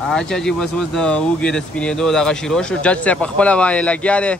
اچھا جی بس اوس د اوګې د سپینېدو دغه شروع شو جج صاحب په خپله باندې لګیا دی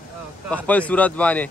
په خپل صورت باندې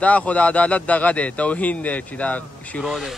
دا خو د عدالت دغه دی توهین دی چې دا شروع دی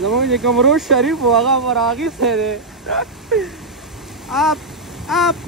زمونږ چې کوم روز شریف و هغه به راغیستی دی آپ آپ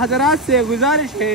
حضرات سے گزارش ہے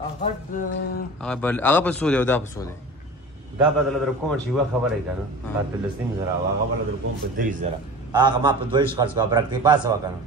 هغه هغه بل هغه په سو دی او دا په سو دی دا بدل در کوم چې یو خبره کنه په تلسنیم زرا هغه بل در کوم په درې زرا هغه ما په دویش خرڅ کو برکتی پاسه وکنه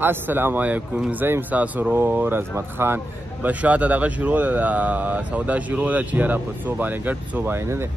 السلام علیکم زیم تاسو رو رزمت خان بشاته دغه شروع ده سودا شروع ده چې را په سو باندې ګټ سو باندې نه ده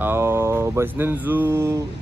او بس نن زو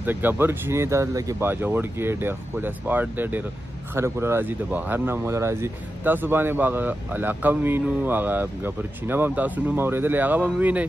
د ګبر چینه ده لکه باجوړ کې ډېر خپل اسپاټ ده ډېر خلک ور راځي د بهر نه ور راځي تاسو باندې هغه علاقه وینو هغه غبر چینه هم تاسو نوم اوریدل هغه هم ویني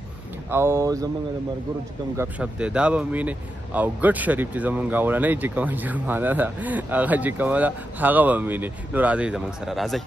او زمونږ د مرګرو چې کوم غب شپ دی دا هم ویني او ګډ شریف چې زمونږ اولنۍ چې کومه جرمانه ده هغه چې کومه ده هغه هم ویني نو راځي زمونږ سره راځي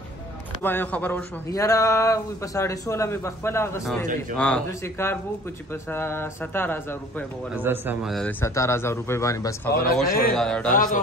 باندې خبر وشو یاره وی په 16.5 مې بخپل غسلې دي د سې کار وو کو چې په 17000 روپۍ به ولا زه سم ده 17000 روپۍ باندې بس خبر وشو دا ډار شو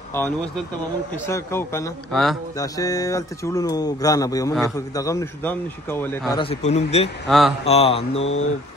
او نو اوس دلته مونږ قصه کو کنه ها دا شی دلته چولونو ګرانه به مونږ خو د غم نشو دام نشو کولای کار سه پونم دی ها ها نو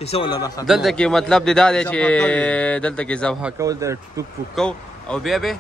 قصه ولا راخه دلته کې مطلب دی دا دی چې دلته کې زبحه کول د ټوک ټوک کو او بیا به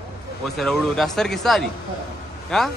وسره وړو دا سترګې ساري ها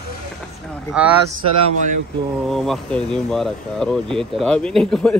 السلام علیکم اختر دې مبارک روزي تراوی نه کول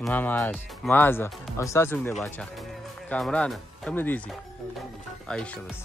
ما معاذ معاذ او تاسو هم دی بچا کامران کوم نه دیږي عايشه بس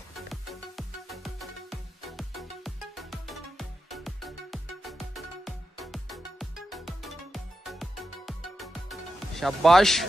شاباش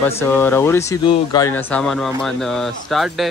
بس راورسېدو ګاډي نه سامان وامان سټارټ دی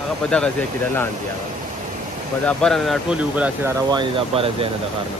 هغه په دغه ځای کې د لاندې هغه په دا بره نه ټولې اوبه داسې را روانې دا بره ځای نه د غر نه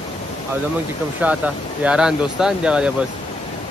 او زمونږ چې کوم شاته یاران دوستان دی هغه دی بس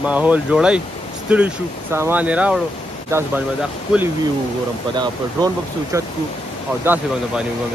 ماحول جوړی ستړي شو سامان یې راوړو داسې باندې به دا ښکلې وي وګورم په دغه په ډرون به پسې اوچت کړو او داسې باندې باندې وګورم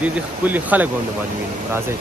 دې دې ښکلي خلک باندې باندې وینم راځئ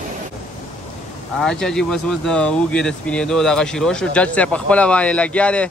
اچھا جی بس اوس د اوګې د سپینېدو دغه شروع شو جج صاحب په خپله باندې لګیا دی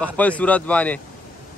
په خپل صورت باندې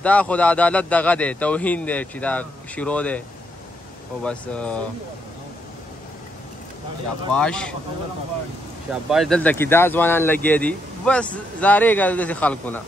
دا خو د عدالت دغه دی توهین دی چې دا شروع دی او بس شاباش شاباش دلته کې دا ځوانان لګیا دي بس زارېږه داسې خلکو نه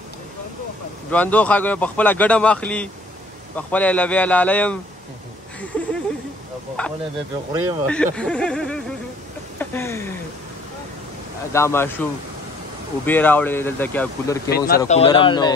ژوندو خلکو په خپله ګډم اخلي په خپله لویه لاله یم په خپل به په خوریم دا ماشوم او به راوړې دلته کې کولر کې موږ سره کولر هم نو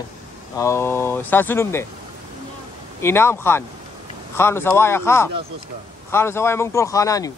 او تاسو نوم دی انعام خان خانو سوایا خا خانو سوایا موږ ټول خانان یو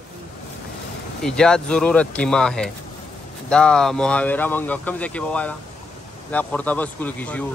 ایجاد ضرورت کی ما ہے دا محاوره موږ کوم ځای کې بوایا دا قرطبه سکول کې یو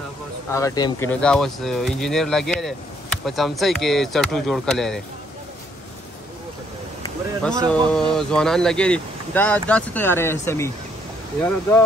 هغه ټیم کې نو دا اوس انجنیر لګی دی په چمڅۍ کې چټو جوړ کړی دی بس ځوانان لګی دي دا دا څه تیارې سمي یاره دا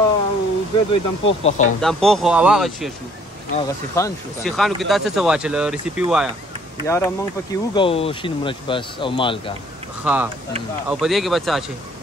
به دوی دم پوخ پخاو دم پوخ او هغه چې شو هغه سیخان شو سیخانو کې دا څه څه واچل ریسیپي وایا یاره موږ پکې وګو شین مرچ بس او مالګه ښه او په دې کې بچا شي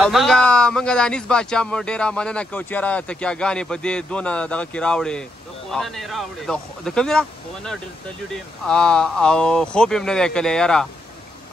او منګه منګه د انیس باچا مو ډیره مننه کو چې را تکیاګانې په دې دونه دغه کې راوړې د کوم نه او خوب هم نه دی کلی یاره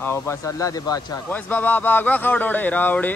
او بس الله دې باچا وس بابا باغه خو ډوړې راوړې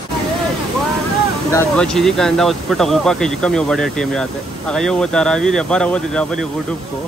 دا دوه چې دي کنه دا اوس پټه غوپه کې چې کم یو بډې ټیم یاد هغه یو وته راوی دی بره وته دا بلې غوډوب کو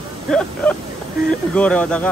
ګوره دغه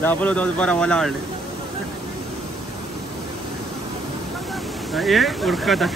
دا بل دوه بره ولاړ دی اے ورخته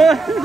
Yeah.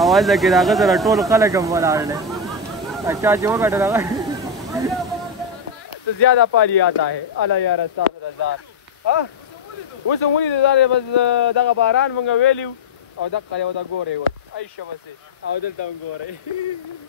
اول د کې راغه سره ټول خلک هم ولاړ دي اچھا چې وګټه راغه ته زیاده پالي آتا ہے الا یا رستا رضا ها اوس مونږ دې زاره بس دغه باران مونږ ویلیو او دغه یو د ګورې و ایشه وسه او دلته ګورې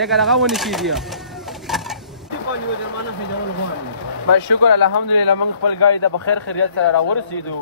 لکه دغه ونې چې دي بس شکر الحمدلله موږ خپل ګاډي ته په خیر خیریت سره راورسېدو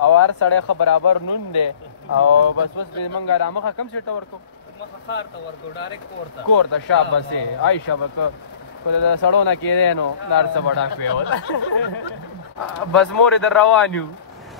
او هر سړی ښه برابر نون دی او بس اوس به موږ رامخه کوم سیټ ته ورکو مخه ښار ته ورکو ډایرکټ کور ته کور ته شاباس یې آی شاباس خو د سړو نه کېدی نو دا هر څه به ډاک ویول بس مورې در روان یو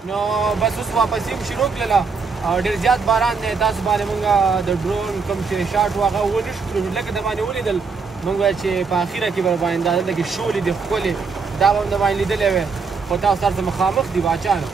نو بس اوس واپس هم شروع کړله او ډېر زیات باران دی تاسو باندې مونږ د ډرون کوم چې شاټ و هغه ونه شو کړو لکه د باندې ولیدل مونږ ویل چې په اخیره کې به باندې دا دلته کې شولې دي ښکلې دا به هم د باندې لیدلی وی خو تاسو سره مخامخ دي باچانو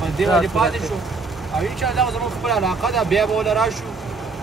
بس دې وجې پاتې شو او انشاءالله دا زموږ خپله علاقه ده بیا به وله راشو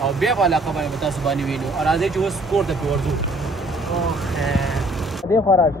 او بیا به علاقه باندې به تاسو باندې وینو راځئ چې اوس کور ته پرې ورځو اوخه دې خوا راشه